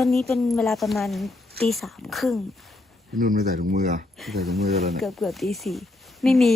ตอนนี้เป็นเวลาประมาณตีสามครึ่งพี่นุ่นไม่ใส่ถุงมืออะไม่ใส่ถุงมือแล้วเนี่ยเกือบเกือบตีสี่ไม่มี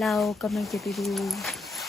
เรากำลังจะไปดู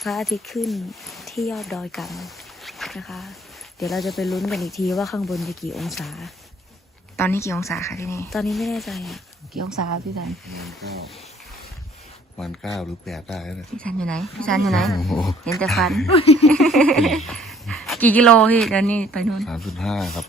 พระอาทิตย์ขึ้นที่ยอดดอยกันนะคะ เดี๋ยวเราจะไปลุ้นกันอีกทีว่าข้างบนจะกี่องศา ตอนนี้กี่องศาคะที่นี่ ตอนนี้ไม่แน่ใจอะ กี่องศาพี่สันก็วันเก้าหรือแปดได้แล้วเนี่ยพี่สันอยู่ไหน พี่สันอยู่ไหนโอ้โหเห็นแต่ฟัน กี่กิโลพี่เดี๋ยวนี้ไปนู่นสามจุดห้าครับ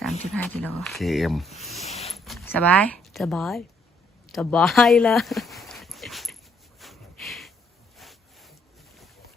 สามจุดห้ากิโล km สบาย สบาย สบายละ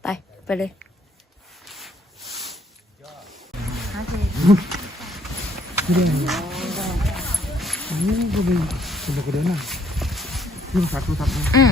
ไป ไปเลยอืม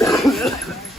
ตี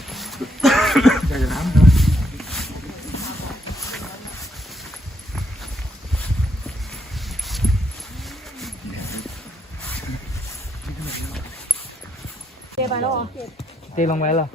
ลงไว้เหรอ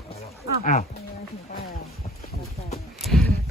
อ้าว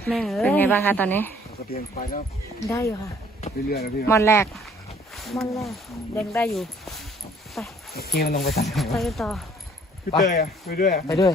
แม่งเอ้เป็นไงยบ้างคะตอนนี้ก็เตรียมไปแล้วได้อยู่ค่ะเรื่อยๆนะพี่มอนแรก มันแรกยังได้อยู่ตีมันลงไปตัดไปกันต่อพี่เตยอะไปด้วยอะไปด้วย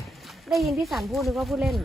ได้ยินพี่สันพูดหรือว่าพูดเล่น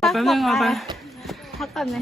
แป๊บนึงเอาไปพักก่อนไหม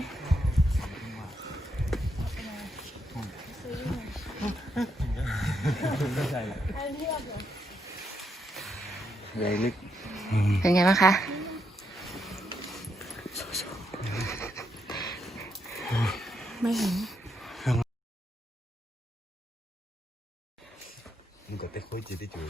ใหญ่ลึกเป็นไงบ้างคะไม่เห็นมันก็เตะคุยจีได้จุย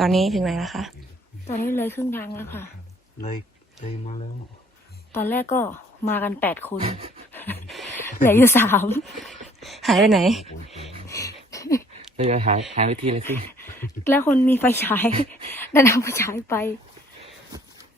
ตอนนี้ถึงไหนแล้วคะ ตอนนี้เลยครึ่งทางแล้วค่ะ เลยเลยมาแล้ว ตอนแรกก็มากันแปดคน เหลืออยู่สาม หายไปไหนเลยหายหายไปทีเลยสิแล้วคนมีไฟฉายดันเอาไฟฉายไป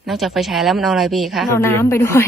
นอกจากไฟฉายแล้วมันเอาอะไรไปอีกคะเอาน้ำไปด้วย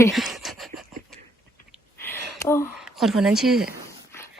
โอ้คนคนนั้นชื่อ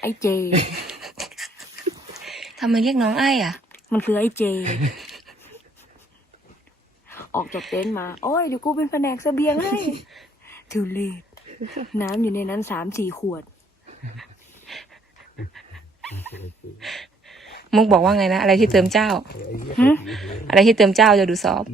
ไอเจทำไมเรียกน้องไอ้อะมันคือไอเจ ออกจากเต็นท์มา โอ้ยเดี๋ยวกูเป็นแผนกเสบียงให้ทุเรศน้ำอยู่ในนั้นสามสี่ขวด มุกบอกว่าไงนะ อะไรที่เติมเจ้า อะไรที่เติมเจ้าจะดูซอฟต์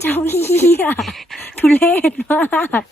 เจ้าเฮียทุเรศมาก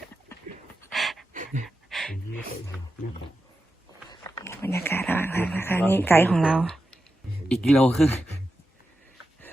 บรรยากาศระหว่างทางนะคะนี่ไกด์ของเรา อีกกิโลครึ่ง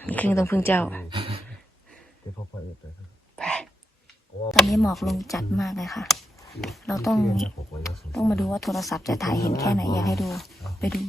มีครึ่งต้องพึ่งเจ้าไป ตอนนี้หมอกลงจัดมากเลยค่ะ เราต้องต้องมาดูว่าโทรศัพท์จะถ่ายเห็นแค่ไหนอยากให้ดู ไปดู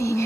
นี่ไง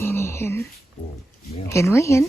นี่นี่เห็นเห็นเว้ยเห็น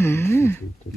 หืม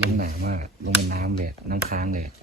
ลงหนามากลงเป็นน้ำเลย น้ำค้างเลยเ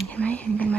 ห็นกันไหมเห็นกันไหม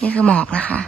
นี่คือหมอกนะคะ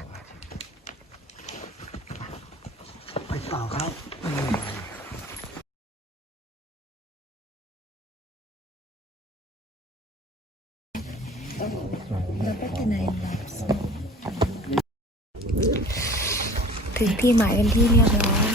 ถึงที่หมายเป็นที่เรียบร้อย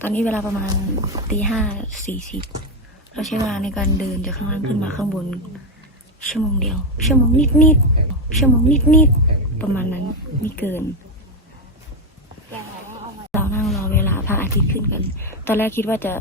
ตอนนี้เวลาประมาณตีห้าสี่สิบ เราใช้เวลาในการเดินจากข้างล่างขึ้นมาข้างบน ชั่วโมงเดียว ชั่วโมงนิดนิดๆชั่วโมงนิดนิดๆประมาณนั้นไม่เกิน เรานั่งรอเวลาพระอาทิตย์ขึ้นกัน ตอนแรกคิดว่าจะ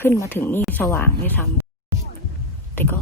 ขึ้นมาถึงนี่สว่างด้วยซ้ำแต่ก็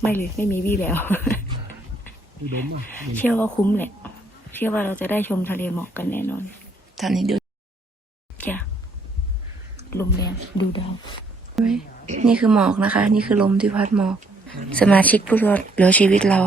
ไม่เลยไม่มีวี่แววเชื่อว่าคุ้มแหละ เชื่อว่าเราจะได้ชมทะเลหมอกกันแน่นอนตอนนี้ดูจ้ะลมแรงดูดาว นี่คือหมอกนะคะ นี่คือลมที่พัดหมอก สมาชิกผู้รอดเหลือชีวิตเรา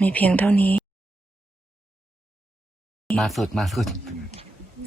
มีเพียงเท่านี้ มาสุดมาสุด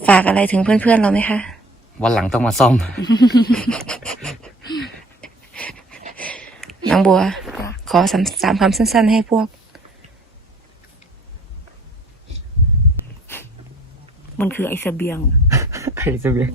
ฝากอะไรถึงเพื่อนๆเราไหมคะ วันหลังต้องมาซ่อมน้องบัว ขอสามสามคำสั้น ๆ ให้พวก มันคือไอเสเบียงใครจะเบียเ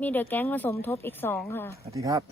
มีเดอะแก๊งมาสมทบอีกสองค่ะ สวัสดีครับ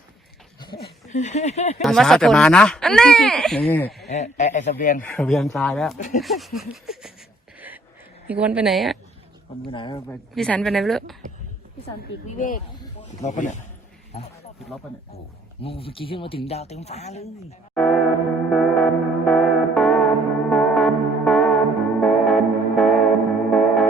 คุณมาวัช้าสแต่พลมานะอันแน่นี่ไอ้ไอ้ไอ้สเบียนเวียนตายแล้วมีคนไปไหนอะคนไปไหนไปพี่สันไปไหนไม่รู้พี่สันติกวิเวกติดลบปะเนี่ยติดลบปะเนี่ยงูเมื่อกี้ขึ้นมาถึงดาวเต็มฟ้าเลย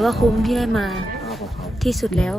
อว่าคุ้มที่ได้มาที่สุดแล้ว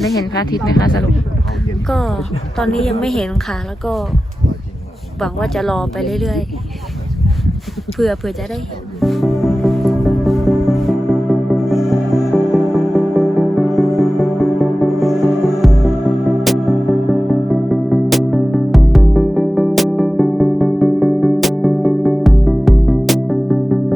ได้เห็นพระอาทิตย์ไหมคะสรุป ก็ตอนนี้ยังไม่เห็นค่ะ แล้วก็หวังว่าจะรอไปเรื่อยๆเผื่อเผื่อจะได้เห็น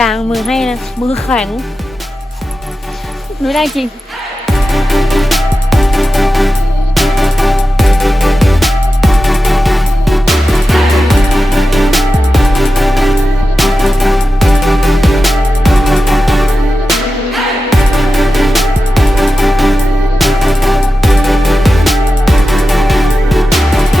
กลางมือให้นะ มือแข็งไม่ได้จริง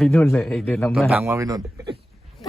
พี่นุ่นเลยเดินลำตหบน้าดังวะพี่นนท์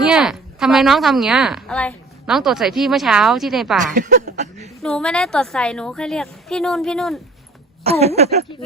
เนี่ยทำไมน้องทำอย่างเงี้ย อะไร น้องตรวจใส่พี่เมื่อเช้าที่ในป่า หนูไม่ได้ตดใส่หนูแค่เรียก พี่นุ่นพี่นุ่นปุ๋ง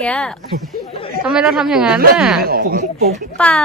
เงี้ยทำไมเราทำอย่างนั้นน่ะเปล่า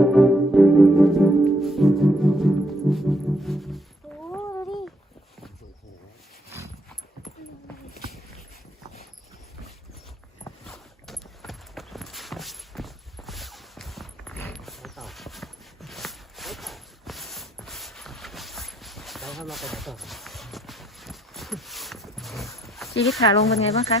ขาลงเป็นไงบ้างคะ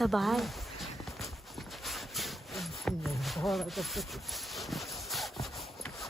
สบาย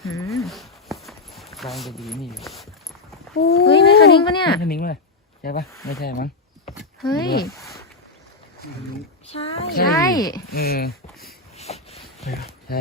หืมกลางจะดีนี่เฮ้ยไม่คนิ้งปะเนี่ยไม่นิ่งเลยใช่ปะไม่ใช่มั้ง เฮ้ย ใช่ใช่เออใช่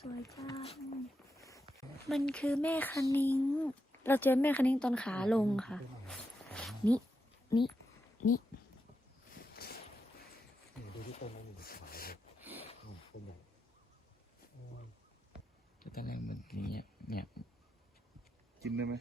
สวยจังมันคือแม่คะนิ้ง เราเจอแม่คะนิ้งตอนขาลงค่ะนี่ นี่นี่ตอนแรกมันนี้เนี่ยกินได้ไหม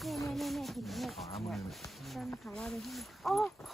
แม่แม่แม่แม่เห็นไหมเนี่ยขวามือเลยตอนขาเราไปที่โอ้โห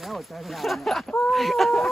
แล้วใจเราโอ้โห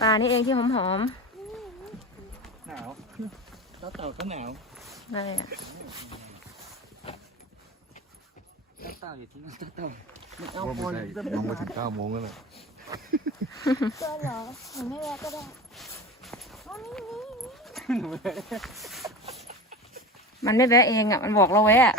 ปลานี่เองที่หอมหอมหนาวเต่าเต่าก็หนาวๆอะไรอะเต่าเต่าอยู่ที่นั่นเต่าเต่ามันเอาว่าคไม่นใช่ยังไม่ถึงเก้าโมงแล้วเลยเจอเหรอหนูไม่แวะก็ได้อ๋อนี่นี่นี่มันไม่แวะเองอะ มันบอกเราแวะอะ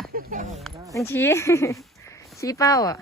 มันชี้ ชี้เป้าอะ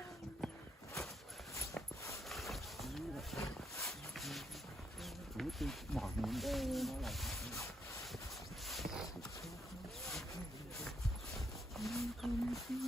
หมอกนี้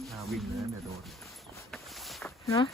หน้าวิ่งเลยนะเนี่ยโดนเนาะ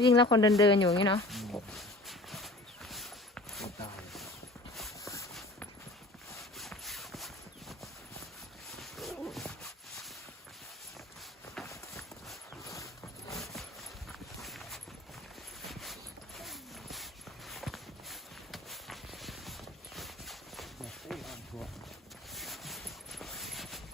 วิ่งแล้วคนเดินเดินอยู่อย่างนี้เนาะ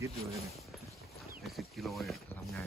ยังคิดอยู่เลยเนี่ยในสิบกิโลเนี่ยทำไง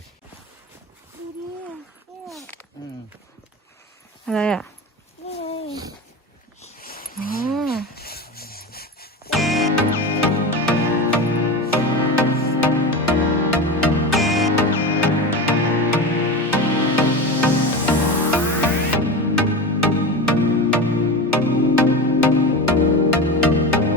ดูดิเนี่ยอืมอะไรอะ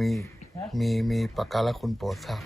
มีมีมีปากกาและคุณโปรดทราบ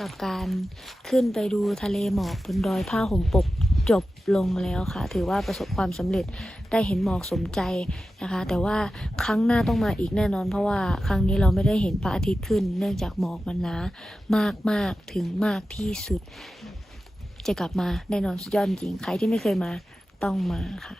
กับการขึ้นไปดูทะเลหมอกบนดอยผ้าห่มปกจบลงแล้วค่ะ ถือว่าประสบความสำเร็จได้เห็นหมอกสมใจนะคะ แต่ว่าครั้งหน้าต้องมาอีกแน่นอน เพราะว่าครั้งนี้เราไม่ได้เห็นพระอาทิตย์ขึ้น เนื่องจากหมอกมันหนามากมากๆถึงมากที่สุด จะกลับมาแน่นอนสุดยอดจริงใครที่ไม่เคยมาต้องมาค่ะ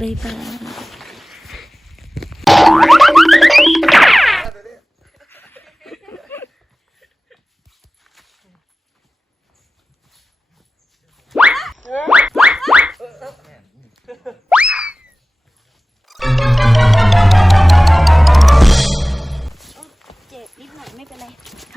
บ๊ายบาย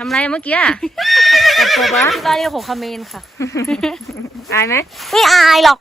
ทำไรเมื่อกี้อะแต่ตัวปะที่บ้านนี่ของคาเมนค่ะ อายไหมไม่อายหรอก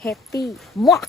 แฮปปี้มาก